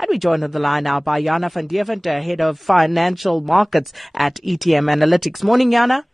And we joined on the line now by Jana van Deventer, Head of Financial Markets at ETM Analytics. Morning, Jana.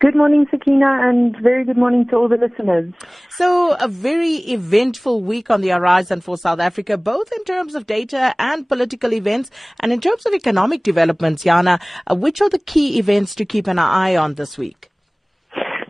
Good morning, Sakina, and very good morning to all the listeners. So, a very eventful week on the horizon for South Africa, both in terms of data and political events, and in terms of economic developments. Jana, uh, which are the key events to keep an eye on this week?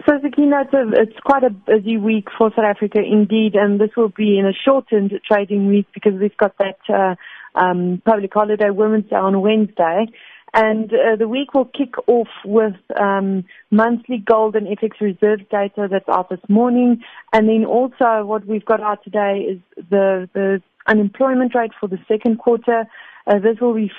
So, Sakina, it's, a, it's quite a busy week for South Africa indeed, and this will be in a shortened trading week because we've got that uh, um, public holiday, Women's Day on Wednesday. And uh, the week will kick off with um, monthly gold and FX reserve data that's out this morning. And then also what we've got out today is the, the unemployment rate for the second quarter. Uh, this will be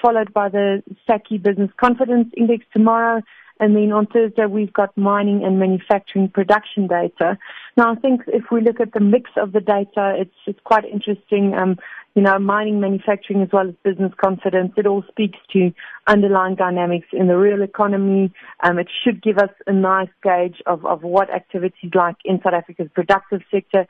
followed by the SACCI Business Confidence Index tomorrow. And then on Thursday, we've got mining and manufacturing production data. Now, I think if we look at the mix of the data, it's, it's quite interesting. Um, you know, mining, manufacturing, as well as business confidence. It all speaks to underlying dynamics in the real economy. Um, it should give us a nice gauge of, of what activities like in South Africa's productive sector,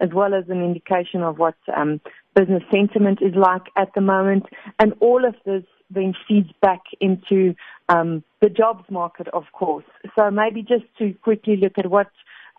as well as an indication of what um, business sentiment is like at the moment. And all of this then feeds back into um, the jobs market, of course. So maybe just to quickly look at what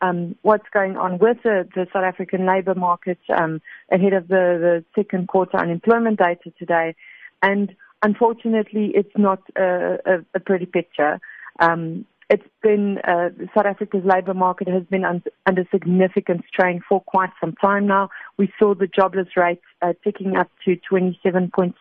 um, what's going on with the, the South African labour market um, ahead of the, the second quarter unemployment data today. And unfortunately, it's not a, a, a pretty picture. Um, it's been uh, South Africa's labour market has been un- under significant strain for quite some time now. We saw the jobless rate uh, ticking up to 27.7%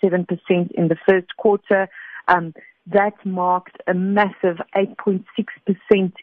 in the first quarter. Um, that marked a massive 8.6%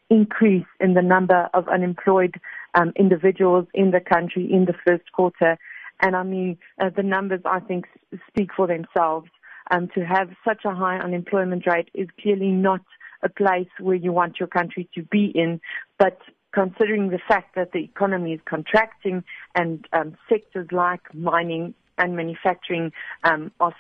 increase in the number of unemployed um, individuals in the country in the first quarter. And I mean, uh, the numbers I think speak for themselves. Um, to have such a high unemployment rate is clearly not a place where you want your country to be in, but considering the fact that the economy is contracting and um, sectors like mining and manufacturing um, are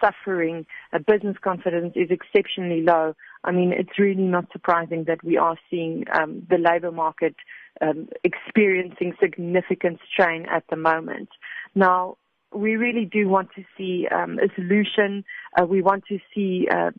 suffering. Uh, business confidence is exceptionally low. I mean, it's really not surprising that we are seeing um, the labour market um, experiencing significant strain at the moment. Now, we really do want to see um, a solution. Uh, we want to see uh,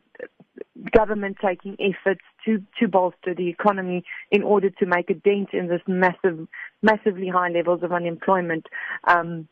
government taking efforts to, to bolster the economy in order to make a dent in this massive, massively high levels of unemployment. Um,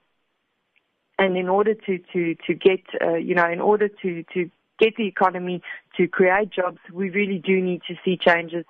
and in order to to to get uh, you know in order to to get the economy to create jobs, we really do need to see changes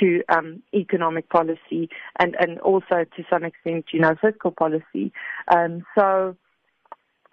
to um, economic policy and and also to some extent you know fiscal policy. Um, so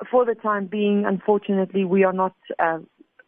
for the time being, unfortunately, we are not. Uh,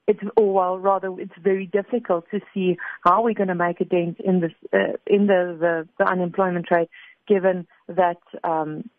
it's or well, rather, it's very difficult to see how we're going to make a dent in this uh, in the, the the unemployment rate, given that um,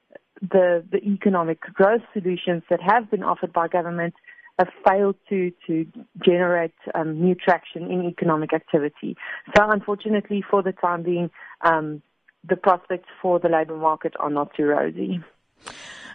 the, the economic growth solutions that have been offered by government have failed to, to generate um, new traction in economic activity. So unfortunately, for the time being, um, the prospects for the labour market are not too rosy.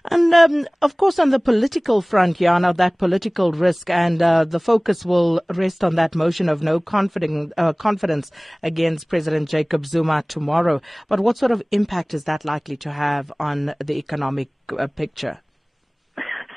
And um, of course, on the political front, Jana, that political risk and uh, the focus will rest on that motion of no confidence, uh, confidence against President Jacob Zuma tomorrow. But what sort of impact is that likely to have on the economic uh, picture?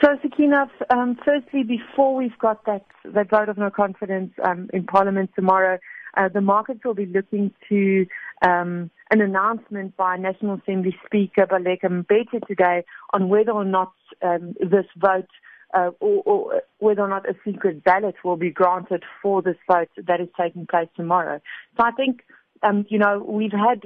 So, Sakina, um, firstly, before we've got that, that vote of no confidence um, in Parliament tomorrow, uh, the markets will be looking to um, an announcement by National Assembly Speaker Baleka Mbete today on whether or not um, this vote uh, or, or, whether or not a secret ballot will be granted for this vote that is taking place tomorrow. So I think, um, you know, we've had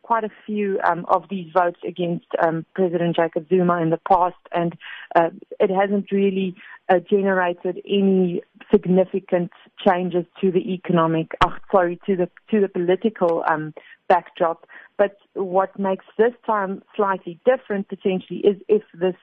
quite a few um, of these votes against um, President Jacob Zuma in the past, and uh, it hasn't really uh, generated any significant changes to the economic, uh, sorry, to the to the political um, backdrop. But what makes this time slightly different potentially is if this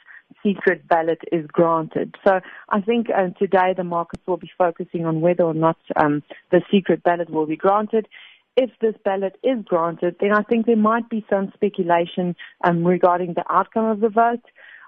secret ballot is granted. So I think uh, today the markets will be focusing on whether or not um, the secret ballot will be granted. If this ballot is granted, then I think there might be some speculation um, regarding the outcome of the vote.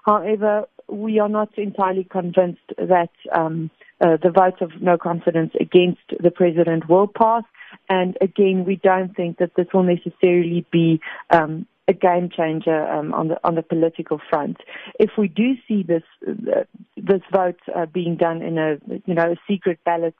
However, we are not entirely convinced that um, uh, the vote of no confidence against the president will pass. And again, we don't think that this will necessarily be um, a game changer um, on the on the political front. If we do see this uh, this vote uh, being done in a you know a secret ballot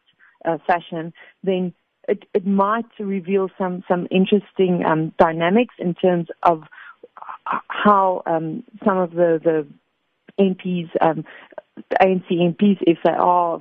uh, fashion, then it, it might reveal some some interesting um, dynamics in terms of how um, some of the the MPs, um, ANC MPs, if they are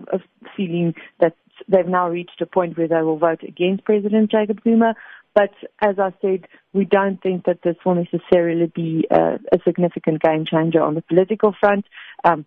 feeling that they've now reached a point where they will vote against President Jacob Zuma. But as I said, we don't think that this will necessarily be a, a significant game changer on the political front. Um,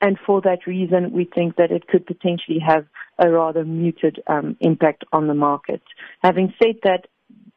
and for that reason, we think that it could potentially have a rather muted um, impact on the market. Having said that,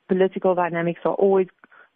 political dynamics are always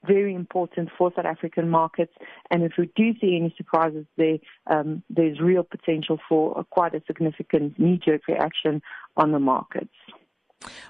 very important for South African markets. And if we do see any surprises there, um, there's real potential for a, quite a significant knee-jerk reaction on the markets.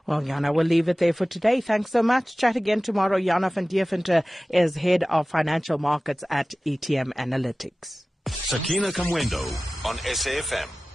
Well, Jana, we'll leave it there for today. Thanks so much. Chat again tomorrow. Jana van Deventer is head of financial markets at ETM Analytics. Sakina Kamwendo on SAFM.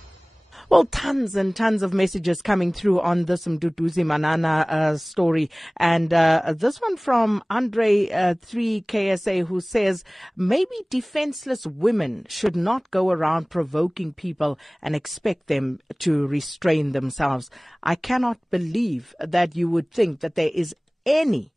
Well, tons and tons of messages coming through on this Mduduzi Manana uh, story. And uh, this one from Andre uh, 3KSA who says, maybe defenseless women should not go around provoking people and expect them to restrain themselves. I cannot believe that you would think that there is any,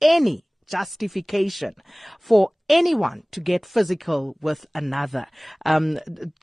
any justification for anyone to get physical with another. Um,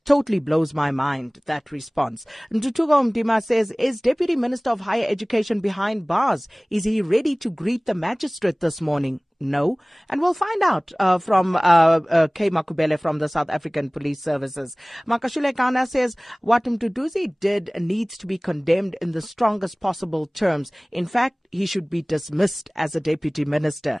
totally blows my mind, that response. Ntutuko Mdima says, is Deputy Minister of Higher Education behind bars? Is he ready to greet the magistrate this morning? No. And we'll find out uh, from uh, uh, K. Makubele from the South African Police Services. Makashule Gana says what Mduduzi did needs to be condemned in the strongest possible terms. In fact, he should be dismissed as a deputy minister.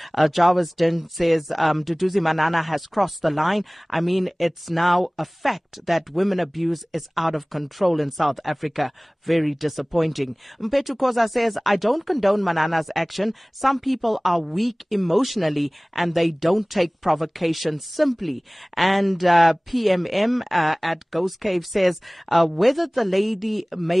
Uh, Jarvis Din says um, Manana has crossed the line. I mean, it's now a fact that women abuse is out of control in South Africa. Very disappointing. Mpetu Koza says, I don't condone Manana's action. Some people are weak emotionally and they don't take provocation simply. And uh, PMM uh, at Ghost Cave says, uh, whether the lady may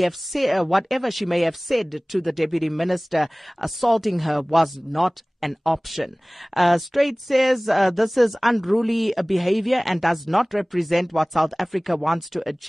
have said, uh, whatever she may have said to the deputy minister, assaulting her was not an option. Uh, Straight says uh, this is unruly behavior and does not represent what South Africa wants to achieve.